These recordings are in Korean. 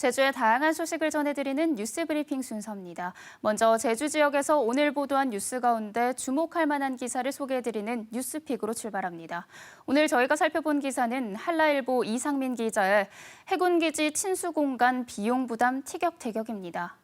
제주의 다양한 소식을 전해드리는 뉴스 브리핑 순서입니다. 먼저 제주 지역에서 오늘 보도한 뉴스 가운데 주목할 만한 기사를 소개해드리는 뉴스픽으로 출발합니다. 오늘 저희가 살펴본 기사는 한라일보 이상민 기자의 해군기지 친수 공간 비용 부담 티격태격입니다.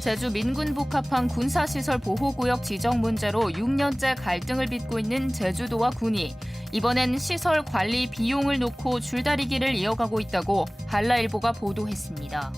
제주 민군 복합항 군사시설 보호구역 지정 문제로 6년째 갈등을 빚고 있는 제주도와 군이 이번엔 시설 관리 비용을 놓고 줄다리기를 이어가고 있다고 한라일보가 보도했습니다.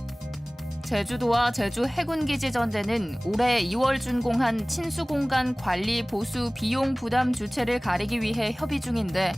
제주도와 제주 해군기지 전대는 올해 2월 준공한 친수공간 관리 보수 비용 부담 주체를 가리기 위해 협의 중인데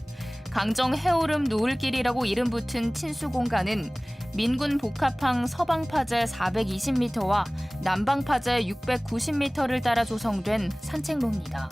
강정 해오름 노을길이라고 이름 붙은 친수공간은 민군 복합항 서방파제 420m와 남방파제 690m를 따라 조성된 산책로입니다.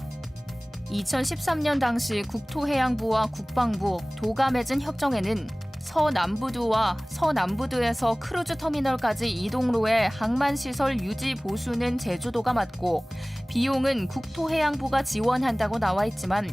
2013년 당시 국토해양부와 국방부, 도가 맺은 협정에는 서남부두와 서남부두에서 크루즈 터미널까지 이동로의 항만시설 유지 보수는 제주도가 맡고 비용은 국토해양부가 지원한다고 나와 있지만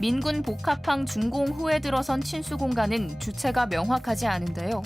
민군 복합항 준공 후에 들어선 친수 공간은 주체가 명확하지 않은데요.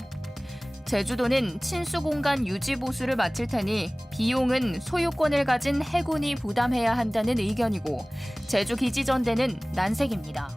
제주도는 친수 공간 유지 보수를 마칠 테니 비용은 소유권을 가진 해군이 부담해야 한다는 의견이고 제주 기지 전대는 난색입니다.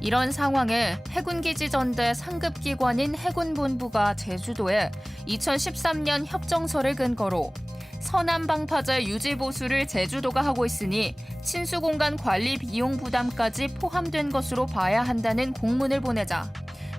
이런 상황에 해군기지전대 상급기관인 해군본부가 제주도에 2013년 협정서를 근거로 서남방파제 유지 보수를 제주도가 하고 있으니 친수공간 관리 비용 부담까지 포함된 것으로 봐야 한다는 공문을 보내자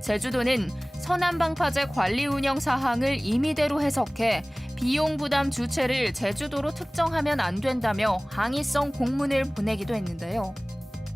제주도는 서남방파제 관리 운영 사항을 임의대로 해석해 비용 부담 주체를 제주도로 특정하면 안 된다며 항의성 공문을 보내기도 했는데요.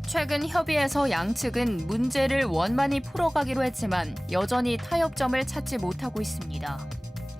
최근 협의에서 양측은 문제를 원만히 풀어가기로 했지만 여전히 타협점을 찾지 못하고 있습니다.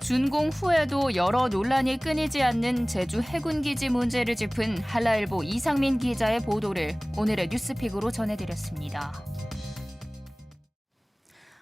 준공 후에도 여러 논란이 끊이지 않는 제주 해군기지 문제를 짚은 한라일보 이상민 기자의 보도를 오늘의 뉴스픽으로 전해드렸습니다.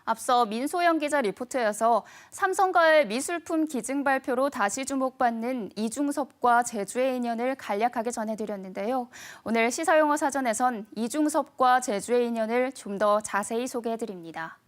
앞서 민소영 기자 리포트에서 삼성과의 미술품 기증 발표로 다시 주목받는 이중섭과 제주의 인연을 간략하게 전해드렸는데요. 오늘 시사용어 사전에선 이중섭과 제주의 인연을 좀 더 자세히 소개해드립니다.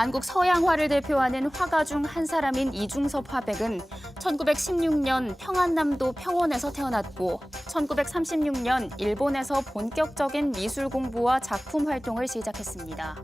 한국 서양화를 대표하는 화가 중 한 사람인 이중섭 화백은 1916년 평안남도 평원에서 태어났고 1936년 일본에서 본격적인 미술 공부와 작품 활동을 시작했습니다.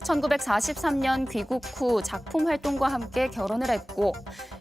1943년 귀국 후 작품 활동과 함께 결혼을 했고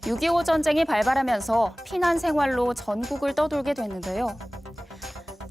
6.25 전쟁이 발발하면서 피난 생활로 전국을 떠돌게 됐는데요.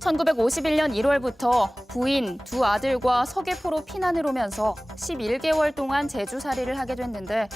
1951년 1월부터 부인, 두 아들과 서귀포로 피난을 오면서 11개월 동안 제주살이를 하게 됐는데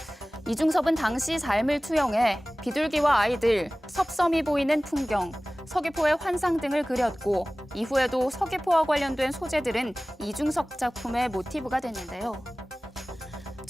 이중섭은 당시 삶을 투영해 비둘기와 아이들, 섭섬이 보이는 풍경, 서귀포의 환상 등을 그렸고 이후에도 서귀포와 관련된 소재들은 이중섭 작품의 모티브가 됐는데요.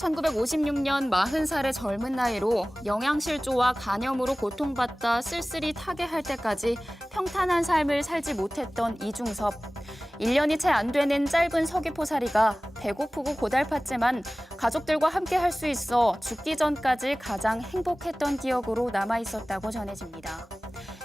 1956년 40살의 젊은 나이로 영양실조와 간염으로 고통받다 쓸쓸히 타계할 때까지 평탄한 삶을 살지 못했던 이중섭. 1년이 채 안 되는 짧은 서귀포살이가 배고프고 고달팠지만 가족들과 함께 할 수 있어 죽기 전까지 가장 행복했던 기억으로 남아 있었다고 전해집니다.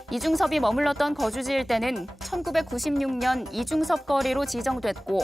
이중섭이 머물렀던 거주지 일대는 1996년 이중섭 거리로 지정됐고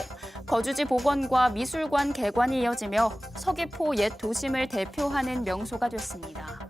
거주지 복원과 미술관 개관이 이어지며 서귀포 옛 도심을 대표하는 명소가 됐습니다.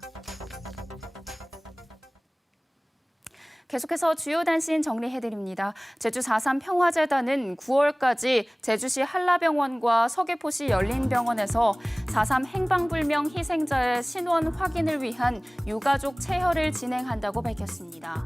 계속해서 주요 단신 정리해드립니다. 제주 4.3 평화재단은 9월까지 제주시 한라병원과 서귀포시 열린병원에서 4.3 행방불명 희생자의 신원 확인을 위한 유가족 체혈을 진행한다고 밝혔습니다.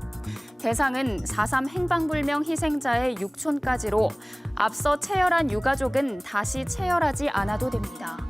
대상은 4.3 행방불명 희생자의 육촌까지로 앞서 체혈한 유가족은 다시 체혈하지 않아도 됩니다.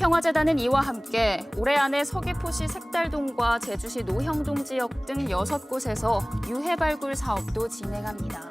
평화재단은 이와 함께 올해 안에 서귀포시 색달동과 제주시 노형동 지역 등 6곳에서 유해 발굴 사업도 진행합니다.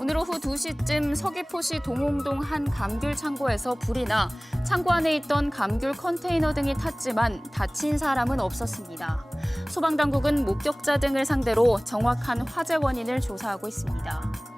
오늘 오후 2시쯤 서귀포시 동홍동 한 감귤 창고에서 불이 나 창고 안에 있던 감귤 컨테이너 등이 탔지만 다친 사람은 없었습니다. 소방당국은 목격자 등을 상대로 정확한 화재 원인을 조사하고 있습니다.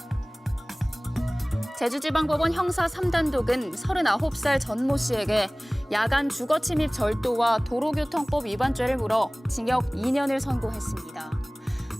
제주지방법원 형사 3단독은 39살 전 모 씨에게 야간 주거 침입 절도와 도로교통법 위반죄를 물어 징역 2년을 선고했습니다.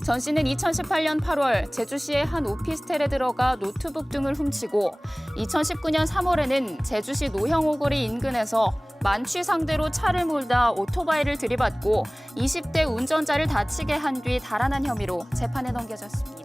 전 씨는 2018년 8월 제주시의 한 오피스텔에 들어가 노트북 등을 훔치고 2019년 3월에는 제주시 노형오거리 인근에서 만취 상대로 차를 몰다 오토바이를 들이받고 20대 운전자를 다치게 한 뒤 달아난 혐의로 재판에 넘겨졌습니다.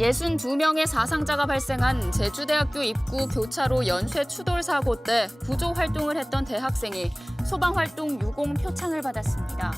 62명의 사상자가 발생한 제주대학교 입구 교차로 연쇄 추돌 사고 때 구조 활동을 했던 대학생이 소방활동 유공 표창을 받았습니다.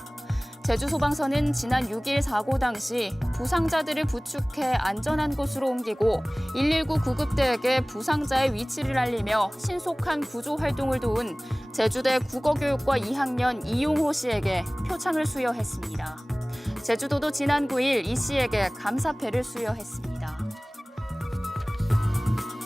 제주소방서는 지난 6일 사고 당시 부상자들을 부축해 안전한 곳으로 옮기고 119 구급대에게 부상자의 위치를 알리며 신속한 구조 활동을 도운 제주대 국어교육과 2학년 이용호 씨에게 표창을 수여했습니다. 제주도도 지난 9일 이 씨에게 감사패를 수여했습니다.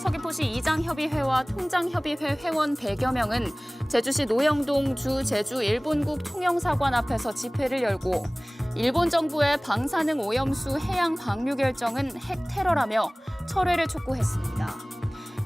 서귀포시 이장협의회와 통장협의회 회원 100여 명은 제주시 노영동 주 제주 일본국 총영사관 앞에서 집회를 열고 일본 정부의 방사능 오염수 해양 방류 결정은 핵 테러라며 철회를 촉구했습니다.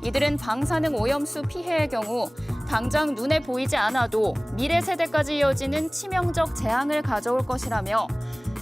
이들은 방사능 오염수 피해의 경우 당장 눈에 보이지 않아도 미래 세대까지 이어지는 치명적 재앙을 가져올 것이라며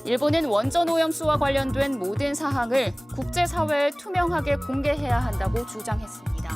일본은 원전 오염수와 관련된 모든 사항을 국제사회에 투명하게 공개해야 한다고 주장했습니다.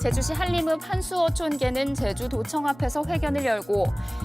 제주시 한림읍 한수어촌계는 제주도청 앞에서 회견을 열고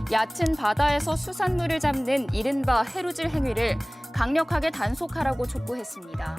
얕은 바다에서 수산물을 잡는 이른바 해루질 행위를 강력하게 단속하라고 촉구했습니다.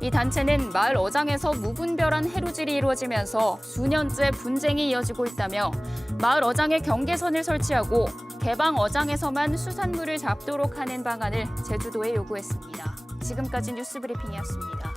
이 단체는 마을 어장에서 무분별한 해루질이 이루어지면서 수년째 분쟁이 이어지고 있다며 마을 어장에 경계선을 설치하고 개방 어장에서만 수산물을 잡도록 하는 방안을 제주도에 요구했습니다. 지금까지 뉴스 브리핑이었습니다.